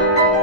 Bye.